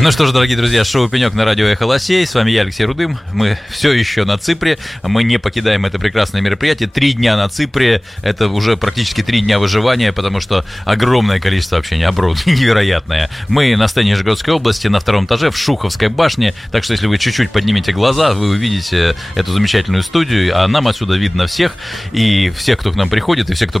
Ну что ж, дорогие друзья, шоу «Пенек» на радио «Эхо Лосей». С вами я, Алексей Рудым. Мы все еще на Ципре. Мы не покидаем это прекрасное мероприятие. Три дня на Ципре. Это уже практически три дня выживания, потому что огромное количество общения, оборот невероятное. Мы на сцене Нижегородской области, на втором этаже, в Шуховской башне. Так что, если вы чуть-чуть поднимете глаза, вы увидите эту замечательную студию. А нам отсюда видно всех. И всех, кто к нам приходит, и всех, кто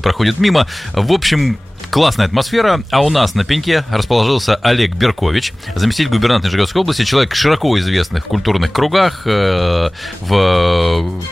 проходит мимо. В общем, Классная атмосфера, а у нас на пеньке расположился Олег Беркович, заместитель губернатора Нижегородской области, человек широко известных в культурных кругах, э, в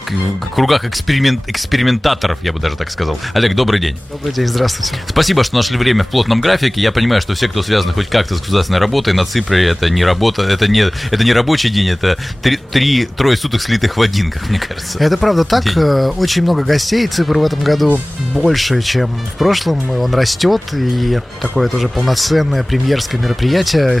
кругах эксперимент, экспериментаторов, я бы даже так сказал. Олег, добрый день. Добрый день, здравствуйте. Спасибо, что нашли время в плотном графике. Я понимаю, что все, кто связан хоть как-то с государственной работой, на Ципре это не работа, это не, это не рабочий день, это три, три, трое суток слитых в один, как мне кажется. Это правда так. День. Э, очень много гостей. Ципр в этом году больше, чем в прошлом. Он растет растет, и такое тоже полноценное премьерское мероприятие,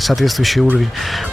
соответствующий уровень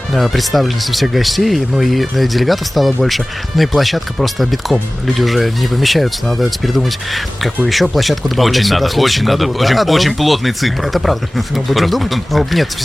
э, представленности всех гостей, ну и э, делегатов стало больше, ну и площадка просто битком. Люди уже не помещаются, надо теперь думать, какую еще площадку добавлять Очень надо, очень году. надо, очень, да, очень да, плотный цифр. Это правда. Мы будем думать. Ну, нет,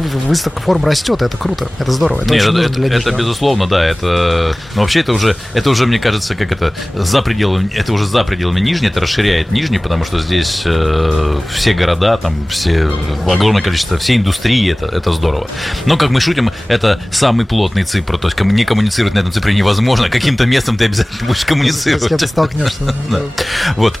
выставка форм растет, это круто, это здорово. Это, нет, это, это, это безусловно, да, это, но вообще это уже, это уже, мне кажется, как это, за пределами, это уже за пределами Нижней, это расширяет Нижний, потому что здесь э, все города, там все огромное количество, всей индустрии, это, это здорово. Но, как мы шутим, это самый плотный цифр, то есть не коммуницировать на этом цифре невозможно, каким-то местом ты обязательно будешь коммуницировать. С кем столкнешься. Вот,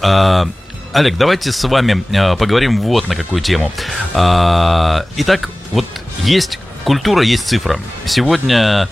а, Олег, давайте с вами а, поговорим вот на какую тему. А, итак, вот есть культура, есть цифра. Сегодня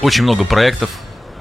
очень много проектов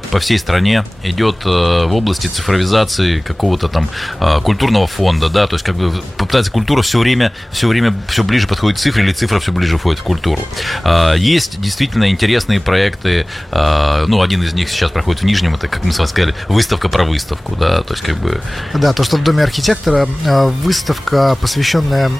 по всей стране идет э, в области цифровизации какого-то там э, культурного фонда, да, то есть как бы пытается культура все время, все время все ближе подходит к цифре, или цифра все ближе входит в культуру. А, есть действительно интересные проекты, а, ну, один из них сейчас проходит в Нижнем, это, как мы с вами сказали, выставка про выставку, да, то есть как бы... Да, то, что в Доме архитектора э, выставка, посвященная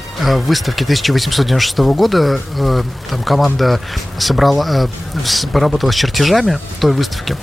выставке 1896 года, там команда собрала, поработала с чертежами той выставки,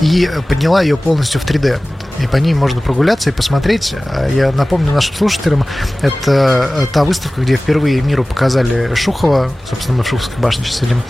и подняла ее полностью в 3D. И по ней можно прогуляться и посмотреть. А я напомню нашим слушателям, это э, та выставка, где впервые миру показали Шухова, собственно, мы в Шуховской башне сейчас сидим,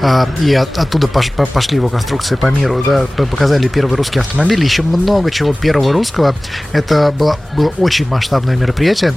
а, и от, оттуда пошли его конструкции по миру, да, показали первый русский автомобиль, еще много чего первого русского. Это было, было очень масштабное мероприятие,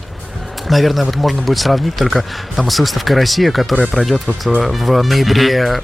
наверное, вот можно будет сравнить только там с выставкой Россия, которая пройдет вот э, в ноябре,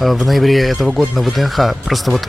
mm-hmm. в ноябре этого года на ВДНХ. Просто вот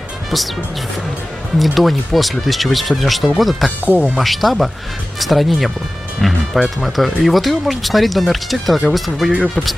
ни до, ни после 1896 года такого масштаба в стране не было. Угу. Поэтому это... И вот его можно посмотреть в Доме архитектора, как выставку,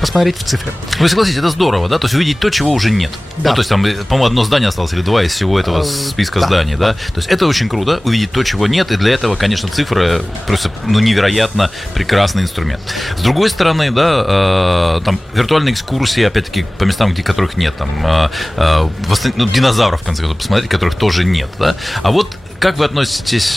посмотреть в цифре. Вы согласитесь, это здорово, да? То есть увидеть то, чего уже нет. Да. Ну, то есть там, по-моему, одно здание осталось или два из всего этого а, списка да. зданий, да? То есть это очень круто, увидеть то, чего нет, и для этого, конечно, цифры просто, ну, невероятно прекрасный инструмент. С другой стороны, да, э, там виртуальные экскурсии, опять-таки, по местам, где которых нет, там, э, э, ну, динозавров, в конце концов, посмотреть, которых тоже нет, да? А вот как вы относитесь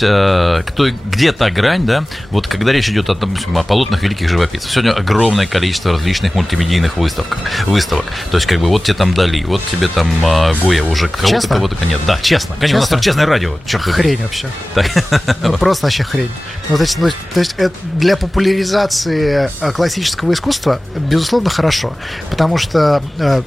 э, к той, где та грань, да, вот когда речь идет о, допустим, о полотнах великих живописцев. Сегодня огромное количество различных мультимедийных выставок, выставок. То есть, как бы, вот тебе там Дали, вот тебе там э, Гоя, уже кого-то, кого-то нет. Да, честно. Конечно, честно? у нас тут честное радио, черт Хрень вообще. Так. Ну, просто вообще хрень. Ну, то есть, ну, то есть это для популяризации э, классического искусства, безусловно, хорошо. Потому что э,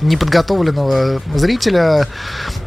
неподготовленного зрителя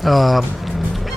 э,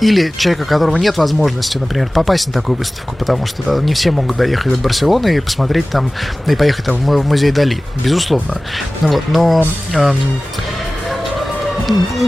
или человека, у которого нет возможности, например, попасть на такую выставку, потому что да, не все могут доехать до Барселоны и посмотреть там, и поехать там в музей Дали, безусловно. Ну, вот, но эм,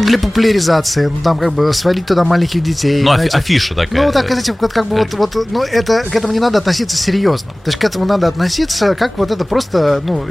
для популяризации, ну, там как бы свалить туда маленьких детей. Ну, знаете. афиша такая. Ну, так, знаете, вот, как бы вот, вот, ну, это, к этому не надо относиться серьезно. То есть к этому надо относиться как вот это просто, ну,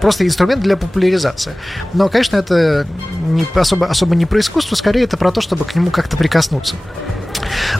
просто инструмент для популяризации. Но, конечно, это не, особо, особо не про искусство, скорее это про то, чтобы к нему как-то прикоснуться.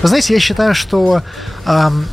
Вы знаете, я считаю, что эм,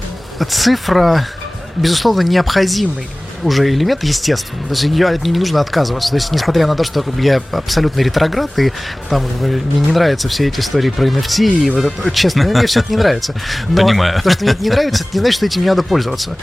цифра, безусловно, необходимый уже элемент, естественно. То есть ее, от нее не нужно отказываться. То есть, несмотря на то, что как бы, я абсолютный ретроград, и там мне не нравятся все эти истории про NFT, и вот это, честно, мне все это не нравится. Но Понимаю. То, что мне это не нравится, это не значит, что этим не надо пользоваться.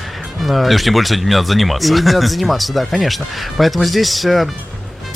И уж тем более, что этим не надо заниматься. И не надо заниматься, да, конечно. Поэтому здесь, э,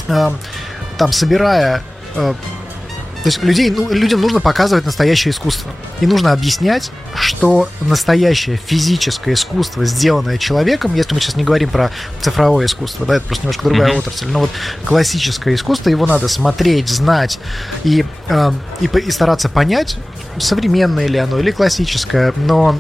э, там, собирая э, То есть людей, ну, людям нужно показывать настоящее искусство. И нужно объяснять, что настоящее физическое искусство, сделанное человеком, если мы сейчас не говорим про цифровое искусство, да, это просто немножко другая Мгм. отрасль, но вот классическое искусство, его надо смотреть, знать и, э, и, и стараться понять, современное ли оно или классическое, но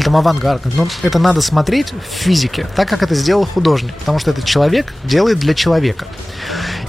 там авангард, но это надо смотреть в физике, так как это сделал художник, потому что этот человек делает для человека.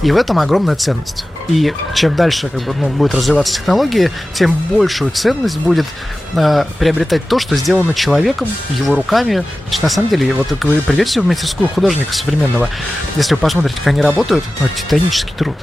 И в этом огромная ценность. И чем дальше как бы, ну, будет развиваться технология, тем большую ценность будет э, приобретать то, что сделано человеком, его руками. Есть, на самом деле, вот вы придете в мастерскую художника современного, если вы посмотрите, как они работают, ну, это титанический труд.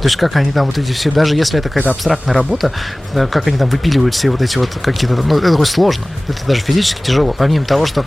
То есть как они там вот эти все, даже если это какая-то абстрактная работа, э, как они там выпиливают все вот эти вот какие-то, ну, это такое сложно, это даже физически тяжело, помимо того, что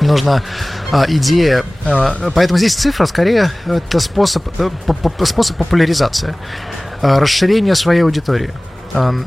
нужна а, идея. а, поэтому здесь цифра скорее это способ, э, по- по- способ популяризации, а, расширения своей аудитории. Ам,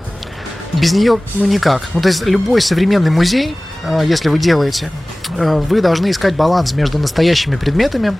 без нее, ну, никак. Ну, то есть любой современный музей, а, если вы делаете, вы должны искать баланс между настоящими предметами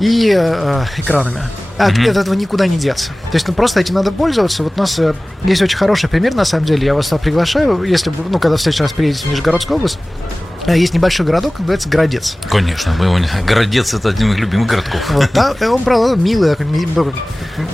и э, экранами. А Мгм. от этого никуда не деться. То есть, ну, просто этим надо пользоваться. Вот у нас э, есть очень хороший пример, на самом деле. Я вас туда приглашаю, если, ну, когда в следующий раз приедете в Нижегородскую область, э, есть небольшой городок, называется Городец. Конечно, мы его Городец это один из моих любимых городков. Вот, да, э, он, правда, милый б-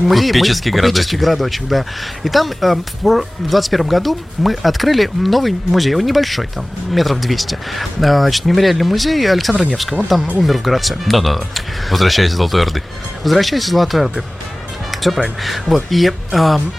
музей. Купеческий мы- купеческий городочек, да. И там э, в про- в 21 году мы открыли новый музей. Он небольшой, там, метров 200. Э, Значит, мемориальный музей Александра Невского. Он там умер в городце. Да-да-да. Возвращаясь из Золотой Орды. Возвращайся из Золотой Орды. Все правильно. Вот, и эм,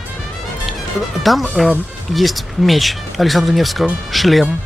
там эм, есть меч Александра Невского, шлем,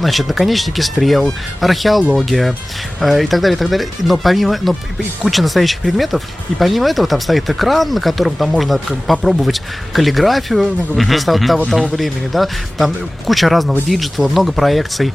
значит, наконечники стрел, археология э, и так далее, и так далее. Но помимо, но куча настоящих предметов, и помимо этого там стоит экран, на котором там можно как бы попробовать каллиграфию, ну, как бы, Мгм, того, мгм, того, того времени, да, там куча разного диджитала, много проекций,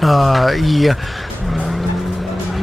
А, и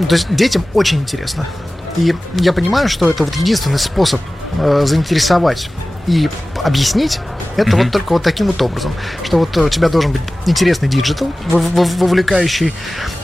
то есть детям очень интересно. И я понимаю, что это вот единственный способ э, заинтересовать и объяснить это Мгм. вот только вот таким вот образом, что вот у тебя должен быть интересный digital, вов- вов- вовлекающий,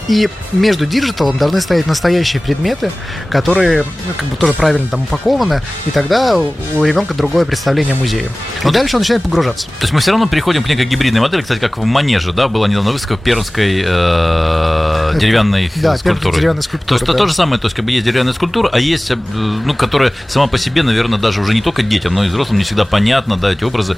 и между диджиталом должны стоять настоящие предметы, которые ну, как бы тоже правильно там упакованы, и тогда у ребенка другое представление о музее. И Вот- дальше он начинает погружаться. То есть мы все равно переходим к некой гибридной модели, кстати, как в Манеже, да, была недавно выставка пермской э, Это- деревянной да, скульптуры. деревянной То скульптуры, есть то, да. то же самое, то есть как бы есть деревянная скульптура, а есть, э, ну, которая сама по себе, наверное, даже уже не только детям, но и взрослым не всегда понятно, да, эти образы,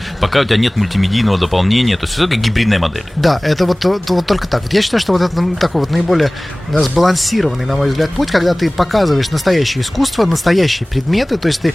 пока у тебя нет мультимедийного дополнения, то есть это гибридная модель. Да, это вот, вот, вот только так. Вот я считаю, что вот это м, такой вот наиболее э, сбалансированный, на мой взгляд, путь, когда ты показываешь настоящее искусство, настоящие предметы, то есть ты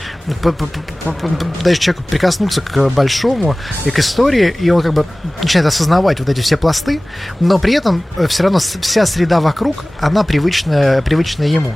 даешь человеку прикоснуться к большому и к истории, и он как бы начинает осознавать вот эти все пласты, но при этом все равно вся среда вокруг, она привычная, привычная ему.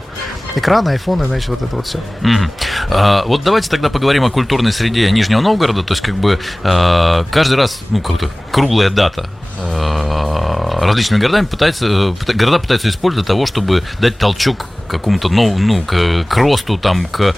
Экран, айфоны, значит, вот это вот все. Мгм. А, вот давайте тогда поговорим о культурной среде Нижнего Новгорода. То есть, как бы каждый раз, ну, как-то круглая дата а, различными городами пытается, э, города пытаются использовать для того, чтобы дать толчок какому-то новому, ну, к, к росту, там, к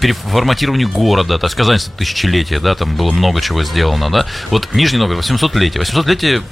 переформатированию города, так сказать, тысячелетия, да, там было много чего сделано, да. Вот Нижний Новгород, 800-летие. 800-летие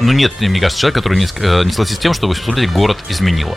ну, нет, мне кажется, человека, который не, э, не согласится с тем, что 800-летие город изменило.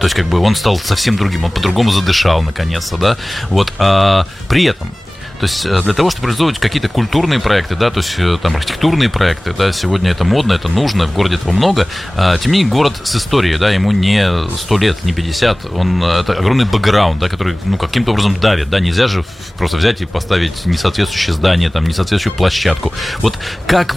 То есть, как бы, он стал совсем другим, он по-другому задышал, наконец-то, да. Вот, а при этом, то есть э, для того, чтобы реализовывать какие-то культурные проекты, да, то есть э, там архитектурные проекты, да, сегодня это модно, это нужно, в городе этого много. А, тем не менее, город с историей, да, ему не 100 лет, не 50, он, э, это огромный бэкграунд, да, который, ну, каким-то образом давит, да, нельзя же просто взять и поставить несоответствующее здание, там, несоответствующую площадку. Вот как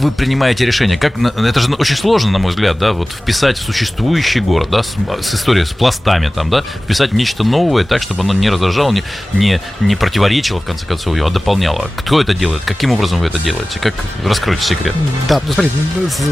вы принимаете решение? Как, это же очень сложно, на мой взгляд, да, вот вписать в существующий город, да, с, с историей, с пластами там, да, вписать нечто новое так, чтобы оно не раздражало, не, не, не противоречило, в конце концов, ее, дополняло. Кто это делает? Каким образом вы это делаете? Как раскройте секрет? Да, ну смотрите,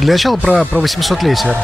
для начала про, про 800-летие.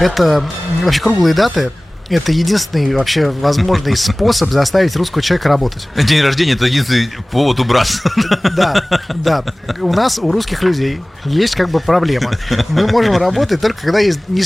Это вообще круглые даты. Это единственный вообще возможный способ заставить русского человека работать. День рождения это единственный повод убраться. Да, да. У нас, у русских людей, есть как бы проблема. Мы можем работать только когда есть не,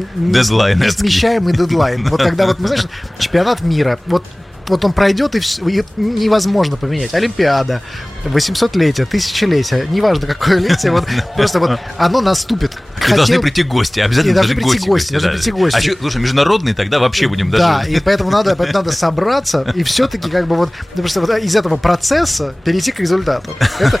не, смещаемый дедлайн. Вот когда вот, мы знаешь, чемпионат мира, вот вот он пройдет, и, всё, и невозможно поменять. Олимпиада, 800-летие, тысячелетие, неважно какое летие, вот просто вот оно наступит хотел... должны прийти гости, обязательно И должны должны прийти гости, должны да. прийти гости. А еще, слушай, международные тогда вообще будем Да, даже... и поэтому надо, поэтому надо собраться и все-таки как бы вот, ну, просто вот из этого процесса перейти к результату. Это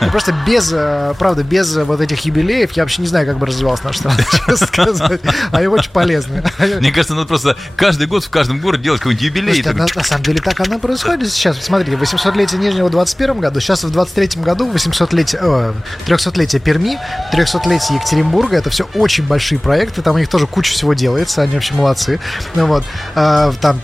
ну, просто без, э, правда, без вот этих юбилеев я вообще не знаю, как бы развивался наш страна, честно сказать. А его очень полезно. Мне кажется, надо просто каждый год в каждом городе делать какой-нибудь юбилей. Слушайте, на, на самом деле так оно происходит сейчас. Смотрите, 800-летие Нижнего в 21 году, сейчас в 23 году 800-летие, э, 300-летие Перми, 300-летие Екатеринбурга. Это все очень большие проекты, там у них тоже куча всего делается, они вообще молодцы. Ну вот, а, там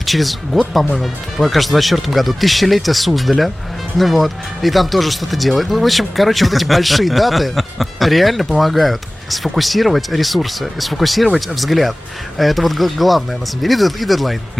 через год, по-моему, кажется, в 24 году, тысячелетие Суздаля. Ну вот, и там тоже что-то делают. Ну, в общем, короче, вот эти большие даты реально помогают сфокусировать ресурсы, сфокусировать взгляд. Это вот главное, на самом деле. И, дед- и дедлайн.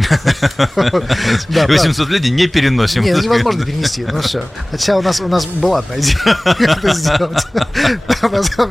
Да, правда. 800 лет не переносим. Не, ну невозможно перенести, ну все. Хотя у нас, у нас была одна идея, как это сделать.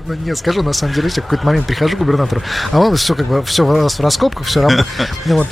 Ну, Не, скажу, на самом деле, я в какой-то момент прихожу к губернатору, а он все как бы, все у нас в раскопках, все работает. Ну,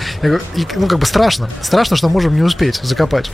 ну как бы страшно, страшно, что можем не успеть закопать.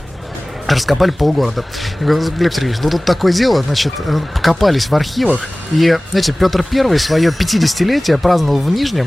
Раскопали полгорода. Я говорю, Глеб Сергеевич, ну тут такое дело, значит, э, покопались в архивах, и, знаете, Петр Первый свое 50-летие праздновал в Нижнем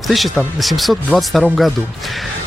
в 1722 году.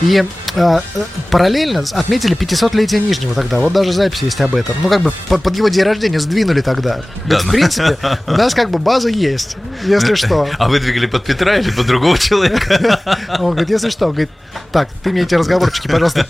И э, э, параллельно отметили 500-летие Нижнего тогда. Вот даже запись есть об этом. Ну, как бы под, под его день рождения сдвинули тогда. Да, ну. в принципе, у нас как бы база есть, если что. А вы двигали под Петра или под другого человека? Он говорит, если что, говорит, так, ты мне эти разговорчики, пожалуйста,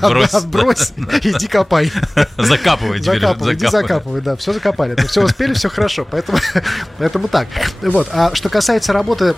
Брось. отбрось, иди копай. Закапывай теперь. Закапывай, иди закапывай, да, все закопали. Все успели, все хорошо, поэтому, поэтому так. Вот, а что касается работы,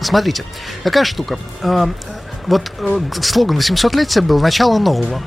смотрите, какая штука. Э, Вот э, слоган 800-летия был «Начало нового».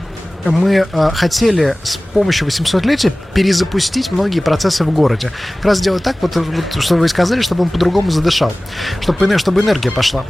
Мы э, хотели с помощью 800-летия перезапустить многие процессы в городе. Как раз сделать так, вот, вот, что вы сказали, чтобы он по-другому задышал, чтобы, чтобы энергия пошла.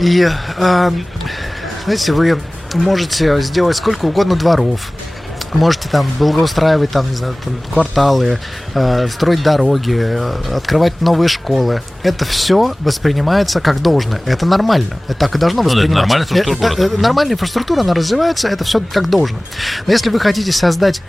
И, э, знаете, вы можете сделать сколько угодно дворов, можете там благоустраивать там, не знаю, там, кварталы, э, строить дороги, э, открывать новые школы. Это все воспринимается как должное. Это нормально. Это так и должно Ну да, это восприниматься. нормальная инфраструктура Это- города. это Мгм. нормальная инфраструктура, она развивается, это все как должно. Но если вы хотите создать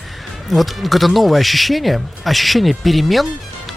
вот какое-то новое ощущение, ощущение перемен,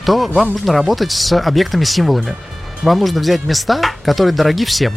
то вам нужно работать с объектами-символами. Вам нужно взять места, которые дороги всем.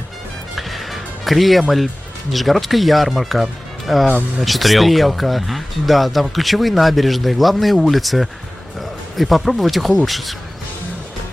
Кремль, Нижегородская ярмарка, э, значит, Стрелка. стрелка, да, там ключевые набережные, главные улицы, и попробовать их улучшить.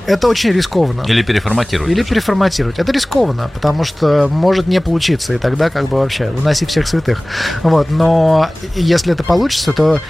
Это очень рискованно. Или переформатировать. Или даже. переформатировать. Это рискованно, потому что может не получиться, и тогда как бы вообще выноси всех святых. Вот, но если это получится, то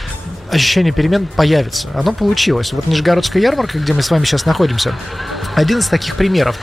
ощущение перемен появится. Оно получилось. Вот Нижегородская ярмарка, где мы с вами сейчас находимся, один из таких примеров.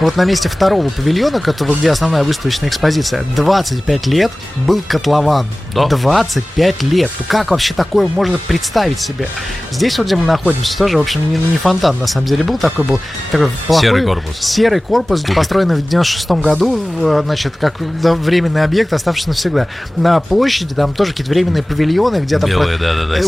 Вот на месте второго павильона, где основная выставочная экспозиция, 25 лет был котлован. Да. 25 лет. Ну как вообще такое можно представить себе? Здесь вот, где мы находимся, тоже, в общем, не, не фонтан, на самом деле, был такой, был такой плохой, Серый корпус. Серый корпус, Кубик. построенный в 96 году, значит, как да, временный объект, оставшийся навсегда. На площади там тоже какие-то временные павильоны, где там Белые, да-да-да, э, с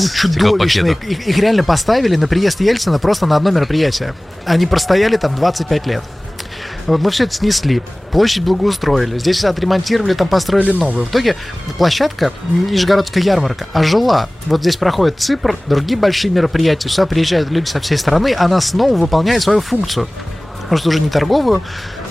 чудовищные. Их, их реально поставили на приезд Ельцина просто на одно мероприятие. Они простояли там 25 лет. Вот мы все это снесли, площадь благоустроили, здесь отремонтировали, там построили новую. В итоге площадка Нижегородская ярмарка ожила. Вот здесь проходит ЦИПР, другие большие мероприятия, сюда приезжают люди со всей страны, она снова выполняет свою функцию. Может, уже не торговую,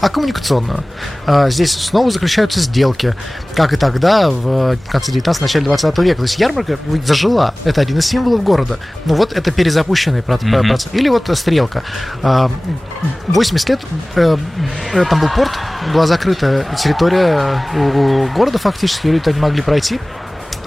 а коммуникационную. А, Здесь снова заключаются сделки, как и тогда, в конце 19 начале 20 века. То есть ярмарка зажила. Это один из символов города. Ну вот это перезапущенный процесс. Или вот стрелка. А, 80 лет э, э, там был порт, была закрыта территория у города фактически, люди не могли пройти.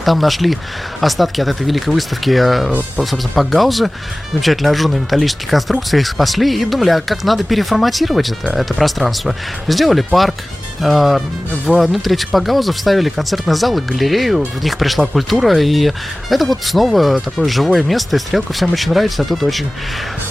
Там нашли остатки от этой великой выставки, э, собственно, Пакгаузы, замечательные ажурные металлические конструкции, их спасли и думали, а как надо переформатировать это, это пространство. Сделали парк, внутрь этих Пакгаузов вставили концертный зал и галерею, в них пришла культура, и это вот снова такое живое место, и Стрелка всем очень нравится, а тут очень,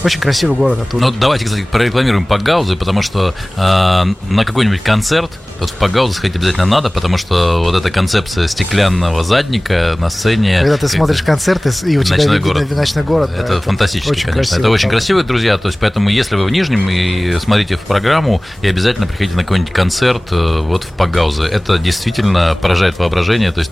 очень красивый город оттуда. Ну, давайте, кстати, прорекламируем Пагаузы, потому что э, на какой-нибудь концерт вот в Пагаузы сходить обязательно надо, потому что вот эта концепция стеклянного задника на сцене... Когда ты смотришь концерты, и у тебя Ночной город. ночной город. да, Это, фантастически, очень конечно. красиво, это очень правда. красиво, друзья. То есть, поэтому, если вы в Нижнем и смотрите в программу, и обязательно приходите на какой-нибудь концерт, вот в Пагаузе. Это действительно поражает воображение. То есть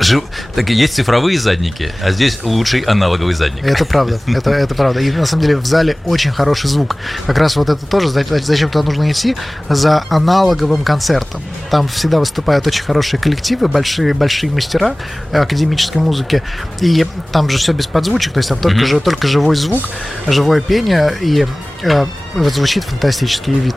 жив... так, есть цифровые задники, а здесь лучший аналоговый задник. Это правда, это, это правда. И на самом деле в зале очень хороший звук. Как раз вот это тоже, зачем туда нужно идти? За аналоговым концертом. Там всегда выступают очень хорошие коллективы, большие, большие мастера академической музыки. И там же все без подзвучек, то есть там только, mm-hmm. же, только живой звук, живое пение и э, вот звучит фантастически, и вид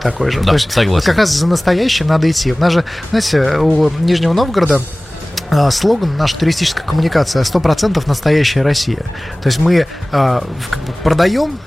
такой же. Да, То есть, согласен. Вот как раз за настоящим надо идти. У нас же, знаете, у Нижнего Новгорода э, слоган наша туристическая коммуникация 100% настоящая Россия. То есть мы э, продаем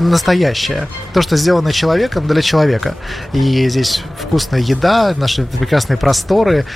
настоящее. То, что сделано человеком для человека. И здесь вкусная еда, наши прекрасные просторы,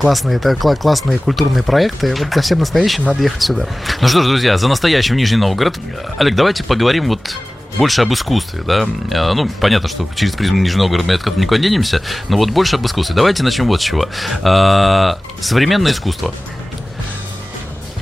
классные, классные культурные проекты. Вот за всем настоящим надо ехать сюда. Ну что ж, друзья, за настоящим Нижний Новгород. Олег, давайте поговорим вот больше об искусстве, да. Ну, понятно, что через призму Нижнего Новгорода мы откуда никуда не денемся, но вот больше об искусстве. Давайте начнем вот с чего. А, современное искусство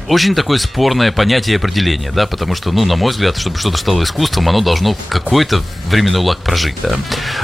очень такое спорное понятие и определение, да, потому что, ну, на мой взгляд, чтобы что-то стало искусством, оно должно какой-то временной лак прожить, да.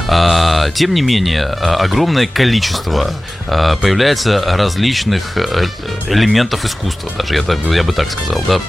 А, тем не менее, а, огромное количество а, появляется различных э, элементов искусства, даже я, так, я бы так сказал, да,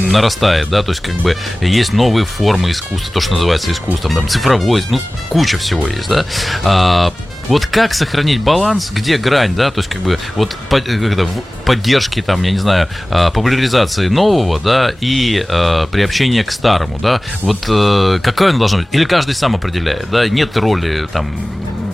нарастает, да, то есть как бы есть новые формы искусства, то, что называется искусством, там, цифровой, ну, куча всего есть, да. А, вот как сохранить баланс, где грань, да, то есть как бы вот когда, поддержки там, я не знаю, а, популяризации нового, да, и э, приобщения к старому, да, вот э, какая она должна быть? Или каждый сам определяет, да, нет роли там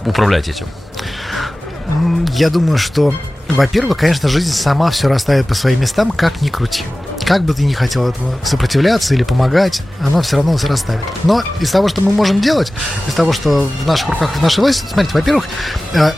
управлять этим? Я думаю, что, во-первых, конечно, жизнь сама все расставит по своим местам, как ни крути как бы ты ни хотел этому сопротивляться или помогать, оно все равно расставит. Но из того, что мы можем делать, из того, что в наших руках, в нашей власти, смотрите, во-первых, э,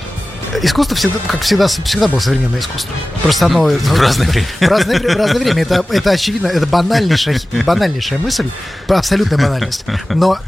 искусство всегда, как всегда, всегда было современное искусство. Просто оно... В разное время. В разное, в разное время. Это, это очевидно, это банальнейшая, банальнейшая мысль, абсолютная банальность. Но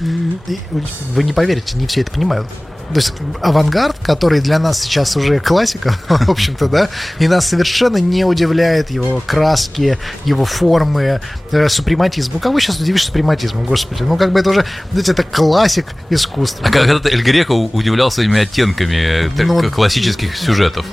вы не поверите, не все это понимают то есть авангард, который для нас сейчас уже классика, в общем-то, да, и нас совершенно не удивляет его краски, его формы, э, супрематизм. Ну, кого сейчас удивишь супрематизмом, господи? Ну, как бы это уже, знаете, это классик искусства. А когда-то Эль Греко удивлял своими оттенками э, ну, классических сюжетов.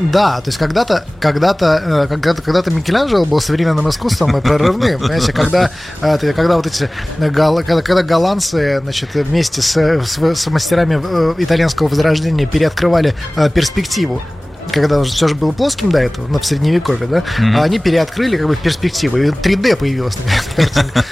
Да, то есть когда-то, когда-то, э, когда-то, когда-то Микеланджело был современным искусством и прорывным, понимаете, когда, когда вот эти, когда, когда голландцы, значит, вместе с, с, с мастерами Э, итальянского возрождения переоткрывали э, перспективу когда уже все же было плоским до этого, на в средневековье, да, mm-hmm. а они переоткрыли как бы перспективу, и 3D появилась такая картинка.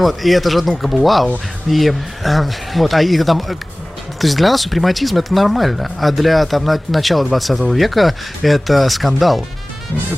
вот, и это же, ну, как бы вау. И э, вот, а и там то есть для нас супрематизм это нормально, а для там начала 20 века это скандал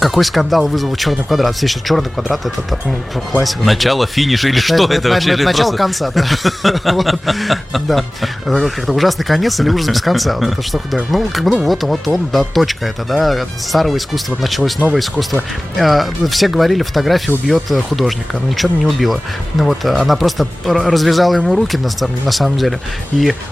какой скандал вызвал черный квадрат? Все еще черный квадрат это так, ну, классика. Начало, финиш или что это, вообще? Начало конца, да. Как-то ужасный конец или ужас без конца. Вот это что да. Ну, как бы, ну вот, вот он, да, точка это, да. Старого искусства началось новое искусство. А, все говорили, фотография убьет художника. Но ничего не убила. Ну вот, она просто развязала ему руки на самом деле. И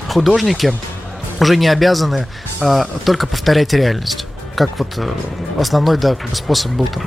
художники уже не обязаны только повторять реальность как вот э, основной да, способ был там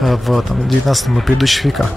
э, в там, 19 и предыдущих веках.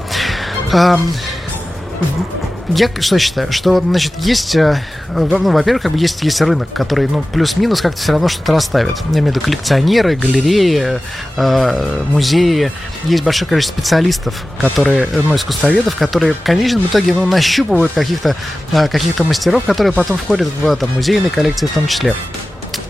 Я что считаю, что, значит, есть, э, ну, во-первых, как бы есть, есть рынок, который, ну, плюс-минус как-то все равно что-то расставит. Я имею в виду коллекционеры, галереи, э, музеи. Есть большое количество специалистов, которые, ну, искусствоведов, которые в конечном итоге, ну, нащупывают каких-то каких мастеров, которые потом входят в там, музейные коллекции в том числе.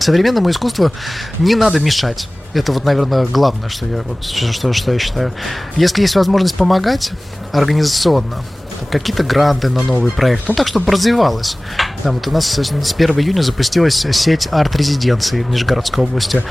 Современному искусству не надо мешать. Это вот, наверное, главное, что я, вот, что, что я считаю. Если есть возможность помогать организационно, какие-то гранты на новый проект, ну так, чтобы развивалось. Там вот у нас с 1 июня запустилась сеть арт-резиденций в Нижегородской области.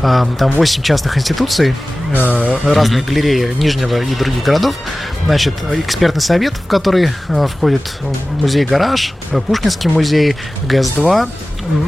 Там 8 частных институций, э, разные mm-hmm. галереи Нижнего и других городов. Значит, экспертный совет, в который э, входит музей-гараж, э, Пушкинский музей, ГЭС-2,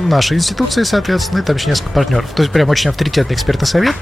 наши институции, соответственно, и там еще несколько партнеров. То есть прям очень авторитетный экспертный совет.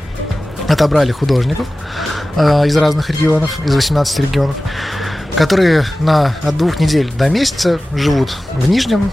Отобрали художников э, из разных регионов, из 18 регионов, которые на, от двух недель до месяца живут в Нижнем,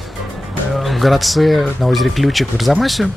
э, в городце на озере Ключик в Арзамасе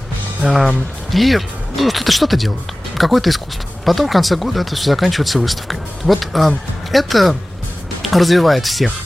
э, и ну, что-то что делают. Какое-то искусство. Потом в конце года это все заканчивается выставкой. Вот э, это развивает всех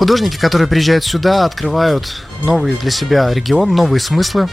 Художники, которые приезжают сюда, открывают новый для себя регион, новые смыслы.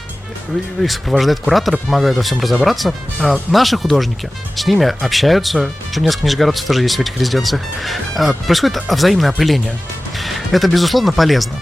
Их сопровождают кураторы, помогают во всем разобраться. А наши художники с ними общаются, еще несколько нижегородцев тоже есть в этих резиденциях. А, происходит взаимное опыление. Это, безусловно, полезно.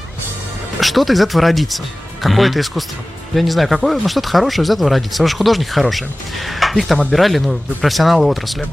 Что-то из этого родится. Какое-то mm-hmm. искусство. Я не знаю, какое, но что-то хорошее из этого родится. Потому что художники хорошие. Их там отбирали, ну, профессионалы отрасли.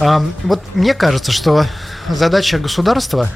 А, вот мне кажется, что задача государства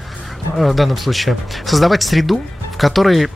э, в данном случае создавать среду, в которой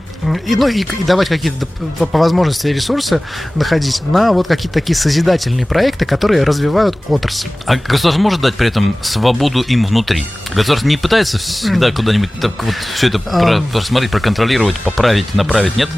и, ну, и, и давать какие-то по возможности ресурсы находить на вот какие-то такие созидательные проекты, которые развивают отрасль. А государство может дать при этом свободу им внутри? Государство не пытается всегда куда-нибудь так, вот все это а... просмотреть, проконтролировать, поправить, направить, нет?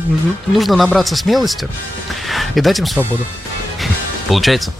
Нужно набраться смелости и дать им свободу. Получается?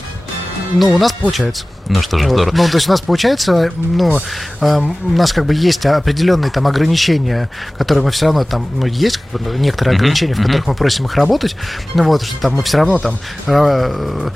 Ну, у нас получается. Ну что же, вот. здорово. Ну, то есть у нас получается, ну, э, у нас как бы есть определенные там ограничения, которые мы все равно там, ну, есть как бы, ну, некоторые uh-huh, ограничения, uh-huh. в которых мы просим их работать, ну вот, что там мы все равно там, э,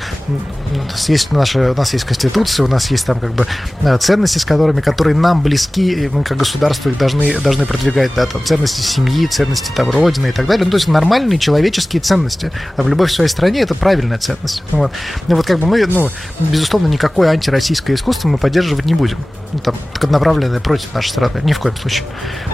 есть наши, у нас есть конституция, у нас есть там как бы э, ценности, с которыми, которые нам близки, и мы как государство их должны, должны продвигать, да, там, ценности семьи, ценности там родины и так далее, ну, то есть нормальные человеческие ценности. А в любой в своей стране это правильная ценность. Вот. Ну, вот как бы мы, ну, безусловно, никакой антироссийское искусство мы поддерживать не будем. Ну, там, направленное против нашей страны, ни в коем случае.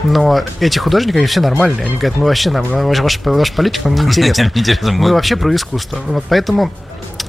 Но эти художники, они все нормальные. Они говорят, мы вообще, нам, ваш, ваш, ваш политик нам не интересен. Мы вообще про искусство. Вот поэтому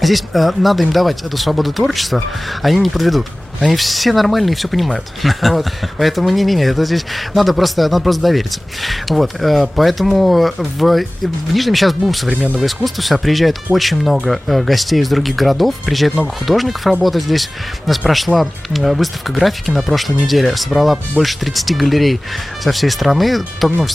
здесь э, надо им давать эту свободу творчества, они не подведут. Они все нормальные и все понимают. Вот. Поэтому не-не-не, это здесь надо просто, надо просто довериться. Вот. Э, поэтому в, в Нижнем сейчас бум современного искусства. Сюда приезжает очень много э, гостей из других городов, приезжает много художников работать здесь. У нас прошла э, выставка графики на прошлой неделе, собрала больше 30 галерей со всей страны, ну, в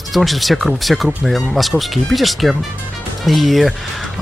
том числе все, все крупные московские и питерские. И,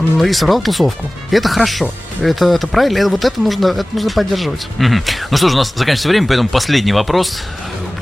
ну, и собрал тусовку. И это хорошо. Это, это правильно. Это, вот это нужно, это нужно поддерживать. Угу. Ну что ж, у нас заканчивается время, поэтому последний вопрос.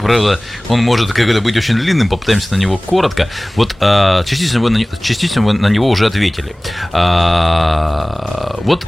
Правда, он может как-то быть очень длинным, попытаемся на него коротко. Вот а, частично, вы на, частично вы на него уже ответили. А, вот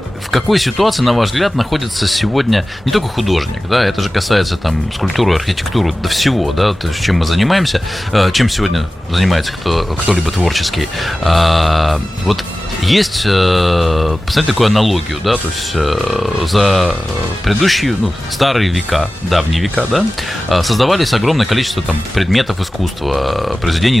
какой ситуации, на ваш взгляд, находится сегодня не только художник, да, это же касается там скульптуры, архитектуры, до всего, да, то есть, чем мы занимаемся, э, чем сегодня занимается кто, кто-либо творческий. А, вот есть, э, посмотрите такую аналогию, да, то есть э, за предыдущие, ну, старые века, давние века, да, э, создавались огромное количество там предметов искусства, произведений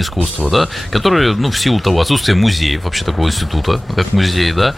искусства, да, которые, ну, в силу того отсутствия музеев, вообще такого института, как музей, да,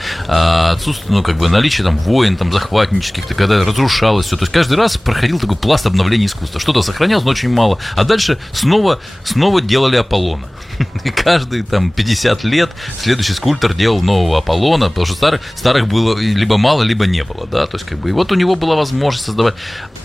отсутствие, ну, как бы наличие там войн, там, захватнических, когда разрушалось все, то есть каждый раз проходил такой пласт обновления искусства, что-то сохранялось, но очень мало, а дальше снова, снова делали Аполлона, и каждые там 50 лет следующий скульптор делал делал нового Аполлона, потому что старых, старых было либо мало, либо не было, да, то есть как бы, и вот у него была возможность создавать.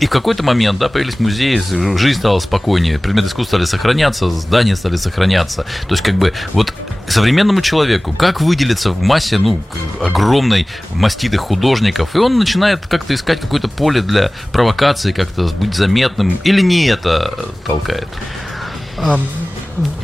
И в какой-то момент, да, появились музеи, жизнь стала спокойнее, предметы искусства стали сохраняться, здания стали сохраняться, то есть как бы вот современному человеку, как выделиться в массе, ну, огромной маститых художников, и он начинает как-то искать какое-то поле для провокации, как-то быть заметным, или не это толкает?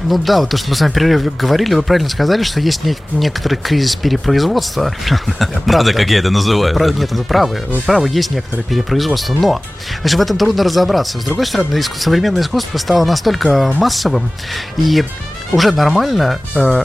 Ну да, вот то, что мы с вами перерыве говорили, вы правильно сказали, что есть не, некоторый кризис перепроизводства. Правда, как я это называю. Нет, вы правы, вы правы, есть некоторое перепроизводство, но значит, в этом трудно разобраться. С другой стороны, современное искусство стало настолько массовым и уже нормально э,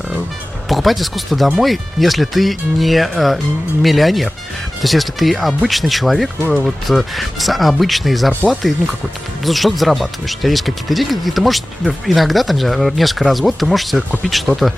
покупать искусство домой, если ты не э, миллионер. То есть, если ты обычный человек, э, вот э, с обычной зарплатой, ну, какой-то, ну, что-то зарабатываешь, у тебя есть какие-то деньги, и ты можешь иногда, там, несколько раз в год, ты можешь себе купить что-то,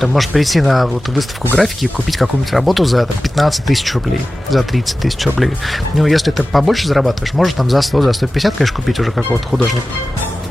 ты можешь прийти на вот, выставку графики и купить какую-нибудь работу за там, 15 тысяч рублей, за 30 тысяч рублей. Ну, если ты побольше зарабатываешь, можешь там за 100, за 150, конечно, купить уже какого-то художника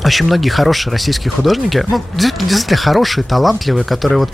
очень многие хорошие российские художники, ну, действительно хорошие, талантливые, которые вот,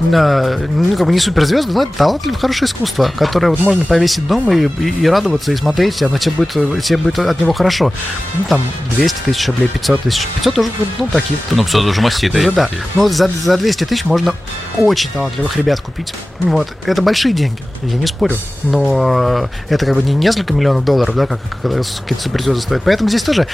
ну, как бы не суперзвезды, но это талантливое, хорошее искусство, которое вот можно повесить дома и, и, и радоваться, и смотреть, и оно тебе будет, тебе будет от него хорошо. Ну, там, 200 тысяч рублей, 500 тысяч. 500 уже, ну, такие. Ну, 500 уже маститые. Да, но за, за 200 тысяч можно очень талантливых ребят купить. Вот. Это большие деньги, я не спорю. Но это как бы не несколько миллионов долларов, да, как, как какие-то суперзвезды стоят. Поэтому здесь тоже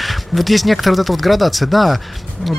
вот есть некоторая вот эта вот градация информации. Да,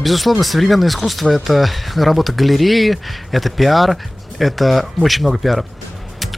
безусловно, современное искусство — это работа галереи, это пиар, это очень много пиара.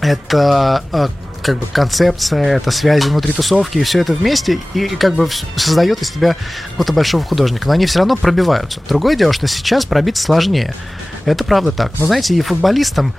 Это а, как бы концепция, это связи внутри тусовки, и все это вместе, и, и как бы создает из тебя какого-то большого художника. Но они все равно пробиваются. Другое дело, что сейчас пробиться сложнее. Это правда так. Но знаете, и футболистам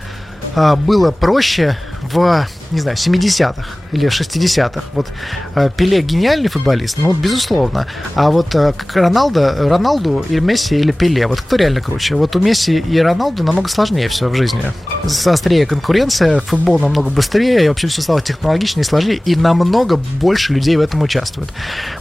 было проще в, не знаю, 70-х или 60-х. Вот а, Пеле гениальный футболист, ну, безусловно. А вот а, как Роналдо, Роналду или Месси или Пеле, вот кто реально круче? Вот у Месси и Роналду намного сложнее все в жизни. Острее конкуренция, футбол намного быстрее, и вообще все стало технологичнее и сложнее, и намного больше людей в этом участвуют.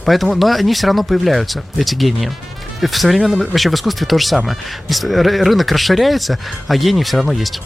Поэтому, но они все равно появляются, эти гении в современном, вообще в искусстве то же самое. Рынок расширяется, а гений все равно есть.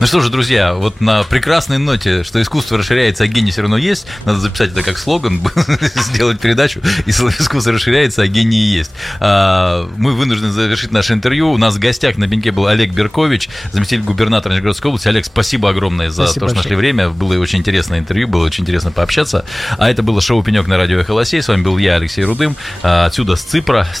Ну что же, друзья, вот на прекрасной ноте, что искусство расширяется, а гений все равно есть, надо записать это как слоган, сделать передачу, и искусство расширяется, а гений есть. А, мы вынуждены завершить наше интервью. У нас в гостях на пеньке был Олег Беркович, заместитель губернатора Нижегородской области. Олег, спасибо огромное за спасибо то, что большое. нашли время. Было очень интересное интервью, было очень интересно пообщаться. А это было шоу «Пенек» на радио «Эхо С вами был я, Алексей Рудым. А, отсюда с Ципра, с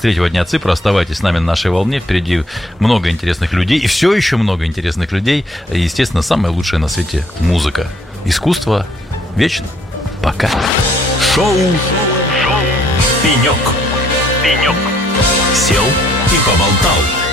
третьего дня Ципра. Оставайтесь с нами на нашей волне. Впереди много интересных людей, и все еще много интересных людей. И естественно, самая лучшая на свете музыка. Искусство вечно. Пока. Шоу, Шоу. «Пенек». «Пенек». Сел и поболтал.